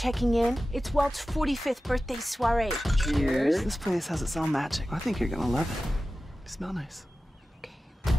checking in. It's Walt's 45th birthday soiree. Cheers. This place has its own magic. I think you're gonna love it. You smell nice. Okay.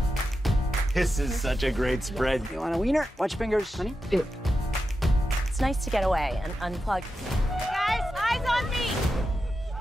This is such a great spread. You want a wiener? Watch your fingers, honey. It's nice to get away and unplug. Guys, eyes on me!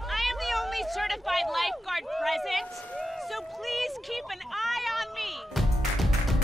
I am the only certified lifeguard present, so please keep an eye on me.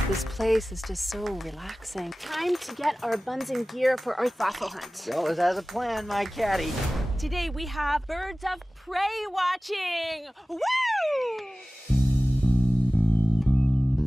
This place is just so relaxing. Time to get our buns and gear for our fossil hunt. Always has a plan, my caddy. Today we have birds of prey watching. Woo!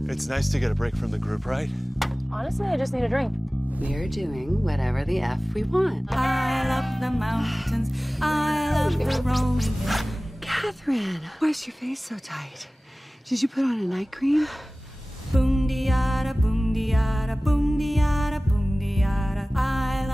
It's nice to get a break from the group, right? Honestly, I just need a drink. We're doing whatever the F we want. I love the mountains. I love the rolling. Kathryn, why's your face so tight? Did you put on a night cream?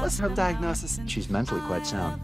What's her diagnosis? She's mentally quite sound.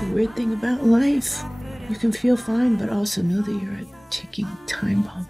The weird thing about life, you can feel fine, but also know that you're a ticking time bomb.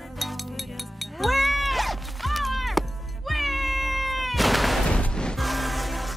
Where are?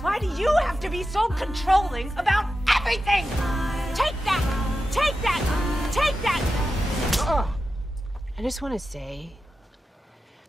Why do you have to be so controlling about everything? I just want to say,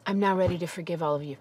I'm now ready to forgive all of you.